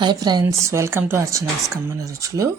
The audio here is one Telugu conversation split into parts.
Hi friends welcome to Archana's కమ్మని రుచులు.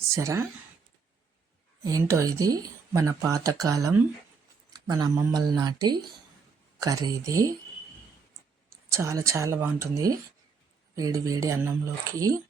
సరా ఏంటో ఇది? మన పాతకాలం మన అమ్మమ్మల నాటి కర్రీ ఇది. చాలా చాలా బాగుంటుంది. వేడి వేడి అన్నంలోకి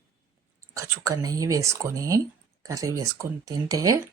కచుక్క నెయ్యి వేసుకొని కర్రీ వేసుకొని తింటే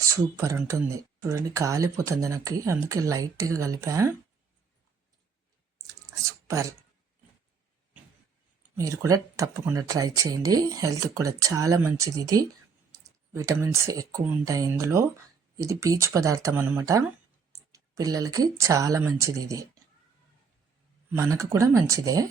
సూపర్ ఉంటుంది. చూడండి కాలిపోతుంది నాకు అందుకే లైట్గా కలిపా. సూపర్. మీరు కూడా తప్పకుండా ట్రై చేయండి. హెల్త్కి కూడా చాలా మంచిది ఇది. విటమిన్స్ ఎక్కువ ఉంటాయి ఇందులో. ఇది పీచు పదార్థం అనమాట పిల్లలకి చాలా మంచిది ఇది. మనకు కూడా మంచిదే.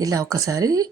ఇలా ఒకసారి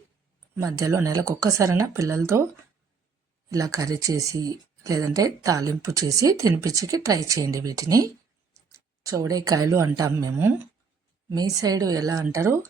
మధ్యలో నెలకు ఒక్కసారైనా పిల్లలతో ఇలా కర్రీ చేసి లేదంటే తాలింపు చేసి తినిపించికి ట్రై చేయండి వీటిని. చౌడేకాయలు అంటాం మేము. మీ సైడు ఎలా అంటారో?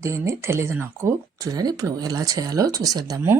దీన్ని తెలీదు నాకు. చూడండి ఇప్పుడు ఎలా చేయాలో చూసేద్దాము.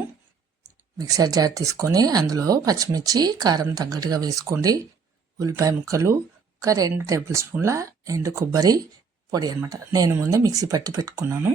మిక్సర్ జార్ తీసుకొని అందులో పచ్చిమిర్చి కారం తగ్గట్టుగా వేసుకోండి. ఉల్లిపాయ ముక్కలు ఒక రెండు టేబుల్ స్పూన్ల ఎండు కొబ్బరి పొడి అనమాట నేను ముందే మిక్సీ పట్టి పెట్టుకున్నాను.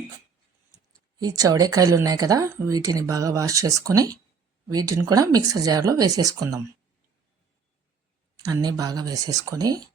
ఈ చౌడేకాయలు ఉన్నాయి కదా వీటిని బాగా వాష్ చేసుకొని వీటిని కూడా మిక్సర్ జార్లో వేసేసుకుందాం. అన్నీ బాగా వేసేసుకొని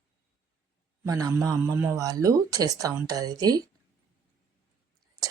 మన అమ్మ అమ్మమ్మ వాళ్ళు చేస్తూ ఉంటారు ఇది.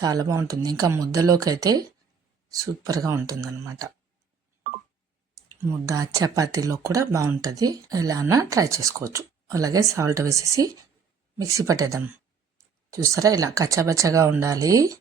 చాలా బాగుంటుంది. ఇంకా ముద్దలోకి అయితే సూపర్గా ఉంటుందన్నమాట. ముద్ద చపాతీలో కూడా బాగుంటుంది. ఎలా ట్రై చేసుకోవచ్చు. అలాగే సాల్ట్ వేసేసి మిక్సీ పట్టేద్దాం. చూస్తారా ఇలా కచ్చబచ్చగా ఉండాలి.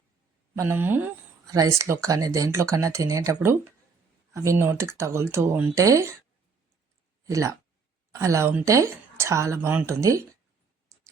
మనము రైస్లో కానీ దేంట్లో కన్నా తినేటప్పుడు అవి నోటికి తగులుతూ ఉంటే ఇలా అలా ఉంటే చాలా బాగుంటుంది.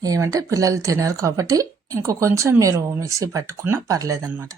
ఏమంటే పిల్లలు తినరు కాబట్టి ఇంకో కొంచెం మీరు మిక్సీ పట్టుకున్నా పర్లేదన్నమాట.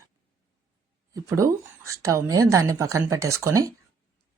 ఇప్పుడు స్టవ్ మీద దాన్ని పక్కన పెట్టేసుకొని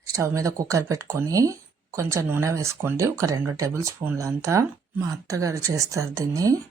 స్టవ్ మీద కుక్కర్ పెట్టుకొని కొంచెం నూనె వేసుకోండి. ఒక రెండు టేబుల్ స్పూన్లు అంతా. మా అత్తగారు చేస్తారు దీన్ని.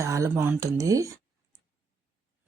చాలా బాగుంటుంది.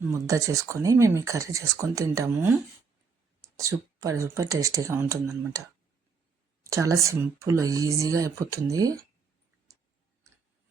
ముద్ద చేసుకొని మేము ఈ కర్రీ చేసుకొని తింటాము. సూపర్ సూపర్ టేస్టీగా ఉంటుందన్నమాట. చాలా సింపుల్ ఈజీగా అయిపోతుంది.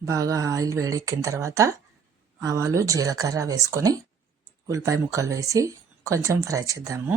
బాగా ఆయిల్ వేడెక్కిన తర్వాత ఆవాలు జీలకర్ర వేసుకొని ఉల్లిపాయ ముక్కలు వేసి కొంచెం ఫ్రై చేద్దాము.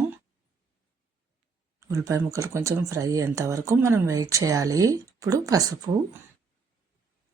ఉల్లిపాయ ముక్కలు కొంచెం ఫ్రై అయ్యేంత వరకు మనం వెయిట్ చేయాలి. ఇప్పుడు పసుపు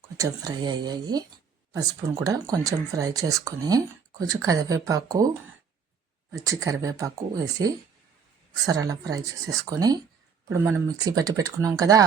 కొంచెం ఫ్రై అయ్యాయి. పసుపును కూడా కొంచెం ఫ్రై చేసుకొని కొంచెం కరివేపాకు పచ్చి కరివేపాకు వేసి ఒకసారి అలా ఫ్రై చేసేసుకొని ఇప్పుడు మనం మిక్సీ పెట్టి పెట్టుకున్నాం కదా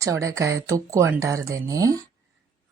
చౌడకాయ తుక్కు అంటారు దీన్ని.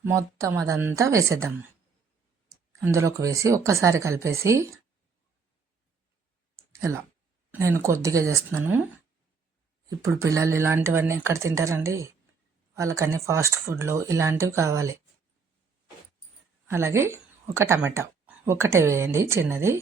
మొత్తం అదంతా వేసేద్దాం. అందులోకి వేసి ఒక్కసారి కలిపేసి ఇలా నేను కొద్దిగా చేస్తున్నాను. ఇప్పుడు పిల్లలు ఇలాంటివన్నీ ఎక్కడ తింటారండి? వాళ్ళకన్నీ ఫాస్ట్ ఫుడ్లో ఇలాంటివి కావాలి. అలాగే ఒక టమాటా ఒకటే వేయండి చిన్నది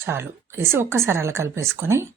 చాలు. వేసి ఒక్కసారి అలా కలిపేసుకొని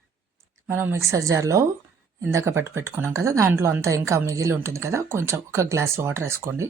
మనం మిక్సర్ జార్లో ఇందాక పెట్టి పెట్టుకున్నాం కదా దాంట్లో అంతా ఇంకా మిగిలి ఉంటుంది కదా కొంచెం ఒక గ్లాస్ వాటర్ వేసుకోండి.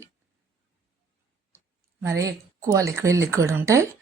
మరి ఎక్కువ లిక్విడ్ లిక్విడ్ ఉంటే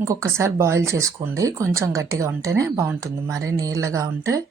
ఇంకొకసారి బాయిల్ చేసుకోండి. కొంచెం గట్టిగా ఉంటేనే బాగుంటుంది. మరి నీళ్ళగా ఉంటే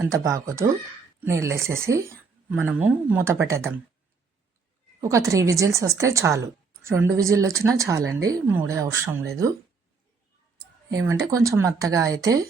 అంత బాగోదు. నీళ్ళు వేసేసి మనము మూత పెట్టేద్దాం. ఒక త్రీ విజిల్స్ వస్తే చాలు. రెండు విజిల్ వచ్చినా చాలండి. మూడే అవసరం లేదు. ఏమంటే కొంచెం మెత్తగా అయితే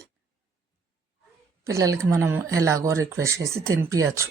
పిల్లలకి మనం ఎలాగో రిక్వెస్ట్ చేసి తినిపించచ్చు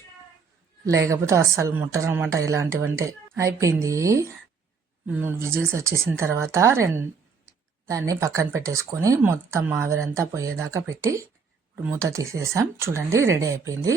లేకపోతే అస్సలు ముట్టరన్నమాట ఇలాంటివంటే. అయిపోయింది. విజిల్స్ వచ్చేసిన తర్వాత రెండు దాన్ని పక్కన పెట్టేసుకొని మొత్తం ఆవిరంతా పోయేదాకా పెట్టి ఇప్పుడు మూత తీసేసాం. చూడండి రెడీ అయిపోయింది.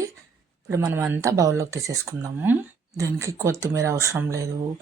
ఇప్పుడు మనం అంతా బౌల్లోకి తీసేసుకుందాము. దీనికి కొత్తిమీర అవసరం లేదు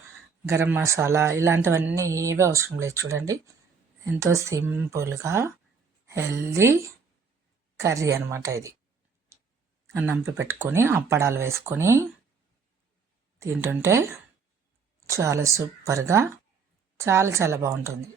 గరం మసాలా ఇలాంటివన్నీ ఏవి అవసరం లేదు చూడండి. ఎంతో సింపుల్గా హెల్దీ కర్రీ అనమాట ఇది. నంపి పెట్టుకొని అప్పడాలు వేసుకొని తింటుంటే చాలా సూపర్గా చాలా చాలా బాగుంటుంది.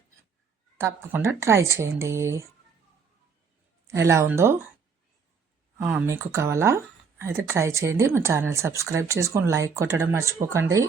తప్పకుండా ట్రై చేయండి. ఎలా ఉందో మీకు కావాలా? అయితే ట్రై చేయండి. మా ఛానల్ సబ్స్క్రైబ్ చేసుకొని లైక్ కొట్టడం మర్చిపోకండి.